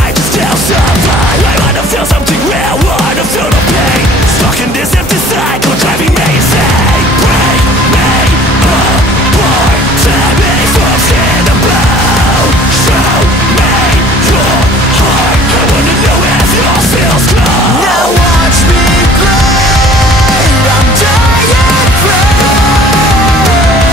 I just can't survive. I wanna feel something real, wanna feel the pain. Stuck in